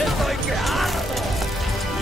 ¡Estoy harto!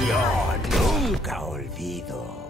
Yo nunca olvido.